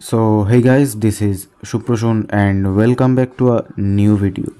So, hey guys, this is Shuproshon and welcome back to a new video.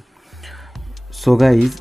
So guys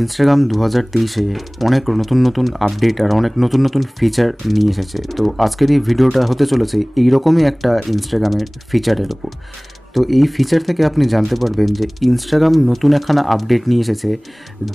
Instagram দু হাজার তেইশে অনেক নতুন নতুন আপডেট আর অনেক নতুন নতুন ফিচার নিয়ে এসেছে। তো আজকের এই ভিডিওটা হতে চলেছে এইরকমই একটা ইনস্টাগ্রামের ফিচারের ওপর তো এই ফিচার থেকে আপনি জানতে পারবেন যে ইনস্টাগ্রাম নতুন একখানা আপডেট নিয়ে এসেছে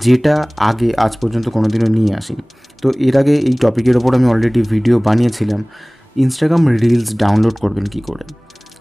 যেটা আগে আজ পর্যন্ত কোনোদিনও নিয়ে আসেনি। তো এর আগে এই টপিকের ওপর আমি অলরেডি ভিডিও বানিয়েছিলাম। ইনস্টাগ্রাম রিলস ডাউনলোড করবেন কি করে?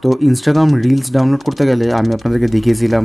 তো ইনস্টাগ্রাম রিলস ডাউনলোড করতে গেলে আমি আপনাদেরকে দেখিয়েছিলাম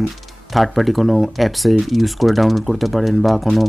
থার্ড পার্টি কোনো অ্যাপসের ইউজ করে ডাউনলোড করতে পারেন বা কোনো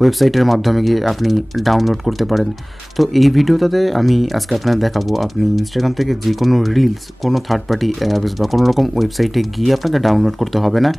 ওয়েবসাইটের মাধ্যমে গিয়ে আপনি ডাউনলোড করতে পারেন। তো এই ভিডিওটাতে আমি আজকে আপনাদের দেখাবো, আপনি ইনস্টাগ্রাম থেকে যে কোনো রিলস কোনো থার্ড পার্টি অ্যাপস বা কোনো রকম ওয়েবসাইটে গিয়ে আপনাকে ডাউনলোড করতে হবে না।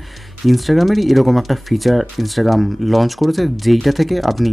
ইনস্টাগ্রামেরই এরকম একটা ফিচার ইনস্টাগ্রাম লঞ্চ করেছে, যেইটা থেকে আপনি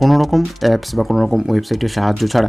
কোনো রকম অ্যাপস বা কোনো রকম ওয়েবসাইটের সাহায্য ছাড়া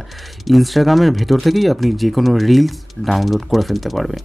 ইনস্টাগ্রামের ভেতর থেকেই আপনি যে কোনো রিলস ডাউনলোড করে ফেলতে পারবেন।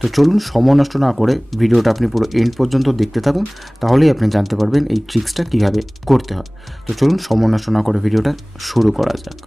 তো চলুন সময় নষ্ট না করে ভিডিওটা আপনি পুরো এন্ড পর্যন্ত দেখতে থাকুন, তাহলেই আপনি জানতে পারবেন এই ট্রিক্সটা কীভাবে করতে হয়। তো চলুন সময় নষ্ট না করে ভিডিওটা শুরু করা যাক।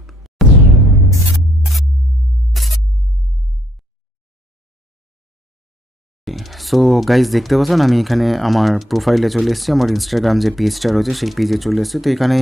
সো গাইজ দেখতে পাচ্ছেন, আমি এখানে আমার প্রোফাইলে চলে এসেছি, আমার ইনস্টাগ্রাম যে পেজটা রয়েছে, সেই পেজে চলে এসেছি। তো এখানে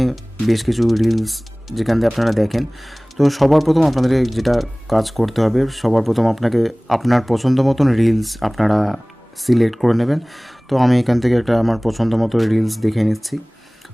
বেশ কিছু রিলস যেখান দিয়ে আপনারা দেখেন। তো সবার প্রথম আপনাদের যেটা কাজ করতে হবে, সবার প্রথম আপনাকে আপনার পছন্দ মতন রিলস আপনারা সিলেক্ট করে নেবেন। তো আমি এখান থেকে একটা আমার পছন্দ মতো রিলস দেখে নিচ্ছি।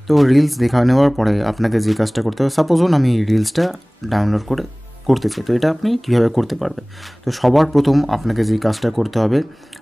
তো রিলস দেখা নেওয়ার পরে আপনাকে যে কাজটা করতে হবে সাপোজ আমি রিলসটা ডাউনলোড করে করতে চাই তো এটা আপনি কীভাবে করতে পারবেন? তো সবার প্রথম আপনাকে যে কাজটা করতে হবে,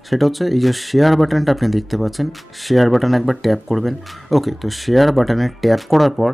সেটা হচ্ছে এই যে শেয়ার বাটনটা আপনি দেখতে পাচ্ছেন। শেয়ার বাটন একবার ট্যাপ করবেন। ওকে তো শেয়ার বাটনে ট্যাপ করার পর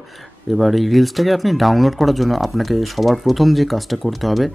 এবার এই রিলসটাকে আপনি ডাউনলোড করার জন্য আপনাকে সবার প্রথম যে কাজটা করতে হবে,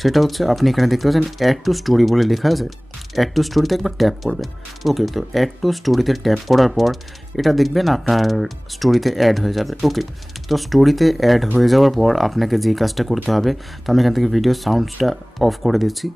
সেটা হচ্ছে আপনি এখানে দেখতে পাচ্ছেন অ্যাড টু স্টোরি বলে লেখা আছে। অ্যাড টু স্টোরিতে একবার ট্যাপ করবেন। ওকে তো অ্যাড টু স্টোরিতে ট্যাপ করার পর এটা দেখবেন আপনার স্টোরিতে অ্যাড হয়ে যাবে। ওকে তো স্টোরিতে অ্যাড হয়ে যাওয়ার পর আপনাকে যেই কাজটা করতে হবে, তো আমি এখান থেকে ভিডিও সাউন্ডসটা অফ করে দিচ্ছি।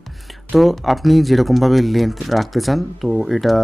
তো আপনি যেরকমভাবে লেন্থ রাখতে চান, তো এটা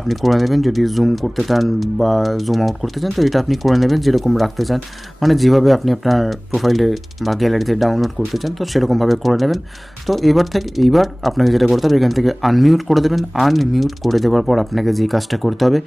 আপনি করে নেবেন। যদি জুম করতে চান বা জুম আউট করতে চান, তো এটা আপনি করে নেবেন যেরকম রাখতে চান। মানে যেভাবে আপনি আপনার প্রোফাইলে বা গ্যালারিতে ডাউনলোড করতে চান, তো সেরকমভাবে করে নেবেন। তো এবার থেকে, এইবার আপনাকে যেটা করতে হবে, এখান থেকে আনমিউট করে দেবেন। আনমিউট করে দেওয়ার পর আপনাকে যে কাজটা করতে হবে,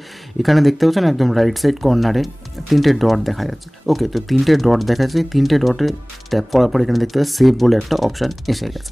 এখানে দেখতে পাচ্ছেন একদম রাইট সাইড কর্নারে তিনটে ডট দেখা যাচ্ছে। ওকে তো তিনটে ডট দেখা যাচ্ছে। তিনটে ডটে ট্যাপ করার পর এখানে দেখতে পাচ্ছেন সেভ বলে একটা অপশান এসে গেছে।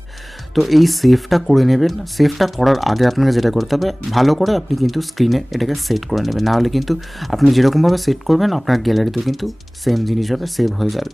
তো এই সেভটা করে নেবেন। সেভটা করার আগে আপনাকে যেটা করতে হবে, ভালো করে আপনি কিন্তু স্ক্রিনে এটাকে সেট করে নেবেন। নাহলে কিন্তু আপনি যেরকমভাবে সেট করবেন, আপনার গ্যালারিতেও কিন্তু সেম জিনিসভাবে সেভ হয়ে যাবে।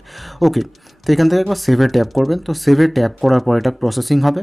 ওকে তো এখান থেকে একবার সেভে ট্যাপ করবেন। তো সেভে ট্যাপ করার পর এটা প্রসেসিং হবে।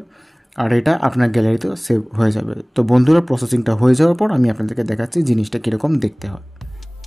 আর এটা আপনার গ্যালারিতেও সেভ হয়ে যাবে। তো বন্ধুরা প্রসেসিংটা হয়ে যাওয়ার পর আমি আপনাদেরকে দেখাচ্ছি জিনিসটা কীরকম দেখতে হয়।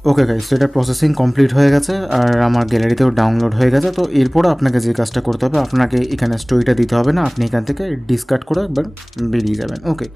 ওকে গাইস তো এটা প্রসেসিং কমপ্লিট হয়ে গেছে আর আমার গ্যালারিতেও ডাউনলোড হয়ে গেছে। তো এরপর আপনাকে যে কাজটা করতে হবে, আপনাকে এখানে স্টোরিটা দিতে হবে না। আপনি এখান থেকে ডিসকাট করে একবার বেরিয়ে যাবেন। ওকে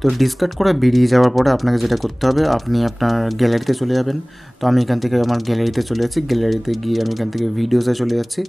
তো ডিসকাট করে বেরিয়ে যাওয়ার পরে আপনাকে যেটা করতে হবে, আপনি আপনার গ্যালারিতে চলে যাবেন। তো আমি এখান থেকে আমার গ্যালারিতে চলে যাচ্ছি। গ্যালারিতে গিয়ে আমি এখান থেকে ভিডিওসে চলে যাচ্ছি।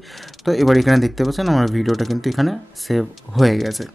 তো এবার এখানে দেখতে পাচ্ছেন, আমার ভিডিওটা কিন্তু এখানে সেভ হয়ে গেছে।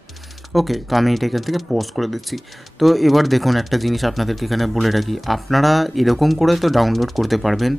ওকে, তো আমি এটা এখান থেকে পোস্ট করে দিচ্ছি। তো এবার দেখুন একটা জিনিস আপনাদেরকে এখানে বলে রাখি। আপনারা এরকম করে তো ডাউনলোড করতে পারবেন।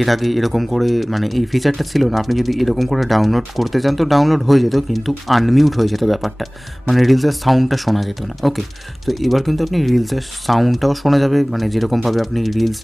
এর আগে এরকম করে মানে এই ফিচারটা ছিল না। আপনি যদি এরকম করে ডাউনলোড করতে চান তো ডাউনলোড হয়ে যেত, কিন্তু আনমিউট হয়ে যেত ব্যাপারটা। মানে রিলসের সাউন্ডটা শোনা যেত না। ওকে, তো এবার কিন্তু আপনি রিলসের সাউন্ডটাও শোনা যাবে। মানে যেরকমভাবে আপনি রিলস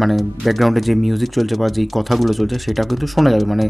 মানে ব্যাকগ্রাউন্ডে যে মিউজিক চলছে বা যেই কথাগুলো চলছে সেটা কিন্তু শোনা যাবে। মানে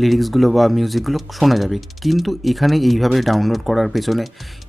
লিরিক্সগুলো বা মিউজিকগুলো শোনা যাবে। কিন্তু এখানে এইভাবে ডাউনলোড করার পেছনে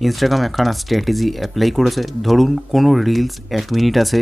ইনস্টাগ্রাম একখানা স্ট্র্যাটেজি অ্যাপ্লাই করেছে। ধরুন কোনো রিলস এক মিনিট আছে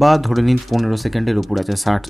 বা ধরে নিন পনেরো সেকেন্ডের উপর আছে, ষাট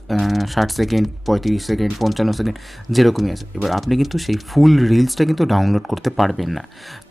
ষাট সেকেন্ড পঁয়ত্রিশ সেকেন্ড পঞ্চান্ন সেকেন্ড যেরকমই আছে। এবার আপনি কিন্তু সেই ফুল রিলসটা কিন্তু ডাউনলোড করতে পারবেন না।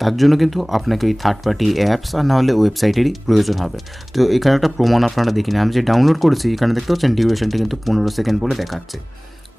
তার জন্য কিন্তু আপনাকে ওই থার্ড পার্টি অ্যাপস আর নাহলে ওয়েবসাইটেরই প্রয়োজন হবে। তো এখানে একটা প্রমাণ আপনারা দেখি আমি যে ডাউনলোড করেছি, এখানে দেখতে পাচ্ছেন ডিউরেশনটা কিন্তু পনেরো সেকেন্ড বলে দেখাচ্ছে।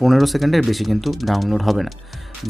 পনেরো সেকেন্ডের বেশি কিন্তু ডাউনলোড হবে না।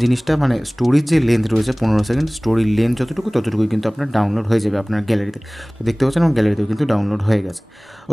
জিনিসটা মানে স্টোরির যে লেন্থ রয়েছে পনেরো সেকেন্ড স্টোরির লেন্থ যতটুকু, ততটুকুই কিন্তু আপনার ডাউনলোড হয়ে যাবে আপনার গ্যালারিতে তো। দেখতে পাচ্ছেন আমার গ্যালারিতেও কিন্তু ডাউনলোড হয়ে গেছে।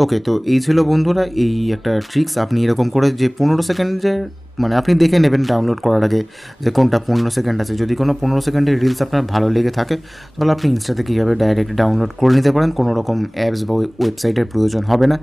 ওকে তো এই ছিল বন্ধুরা এই একটা ট্রিক্স আপনি এরকম করে যে পনেরো সেকেন্ডের মানে আপনি দেখে নেবেন ডাউনলোড করার আগে যে কোনটা পনেরো সেকেন্ড আছে। যদি কোনো পনেরো সেকেন্ডের রিলস আপনার ভালো লেগে থাকে, তাহলে আপনি ইনস্টাতে কীভাবে ডাইরেক্ট ডাউনলোড করে নিতে পারেন? কোনো রকম অ্যাপস বা ওয়েবসাইটের প্রয়োজন হবে না।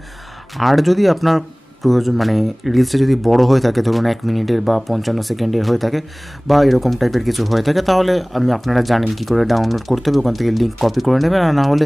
আর যদি আপনার প্রয়োজন মানে রিলসটা যদি বড় হয়ে থাকে, ধরুন এক মিনিটের বা পঞ্চান্ন সেকেন্ডের হয়ে থাকে বা এরকম টাইপের কিছু হয়ে থাকে, তাহলে আমি আপনারা জানেন কী করে ডাউনলোড করতে হবে, ওখান থেকে লিঙ্ক কপি করে নেবেন, আর না হলে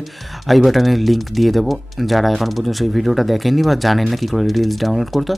আই বাটনের লিঙ্ক দিয়ে দেবো। যারা এখন পর্যন্ত সেই ভিডিওটা দেখেননি বা জানেন না কী করে রিলস ডাউনলোড করতে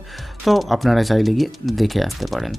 তো আপনারা চাইলে গিয়ে দেখে আসতে পারেন।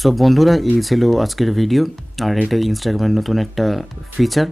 সো বন্ধুরা, এই ছিল আজকের ভিডিও আর এটা ইনস্টাগ্রামের নতুন একটা ফিচার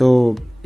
তো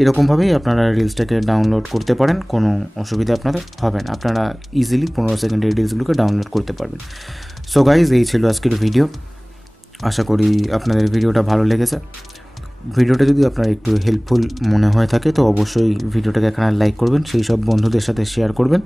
এরকমভাবেই আপনারা রিলসটাকে ডাউনলোড করতে পারেন, কোনো অসুবিধা আপনাদের হবে না। আপনারা ইজিলি পনেরো সেকেন্ডের রিলসগুলোকে ডাউনলোড করতে পারবেন। সো গাইজ এই ছিল আজকের ভিডিও আশা করি আপনাদের ভিডিওটা ভালো লেগেছে। ভিডিওটা যদি আপনার একটু হেল্পফুল মনে হয়ে থাকে, তো অবশ্যই ভিডিওটাকে এখানে লাইক করবেন। সেই সব বন্ধুদের সাথে শেয়ার করবেন,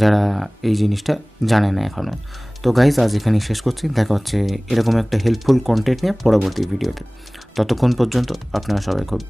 যারা এই জিনিসটা জানে না এখনও তো গাইজ আজ এখানেই শেষ করছি। দেখা হচ্ছে এরকম একটা হেল্পফুল কন্টেন্ট নিয়ে পরবর্তী ভিডিওতে ততক্ষণ পর্যন্ত আপনারা সবাই খুব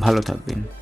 ভালো থাকবেন।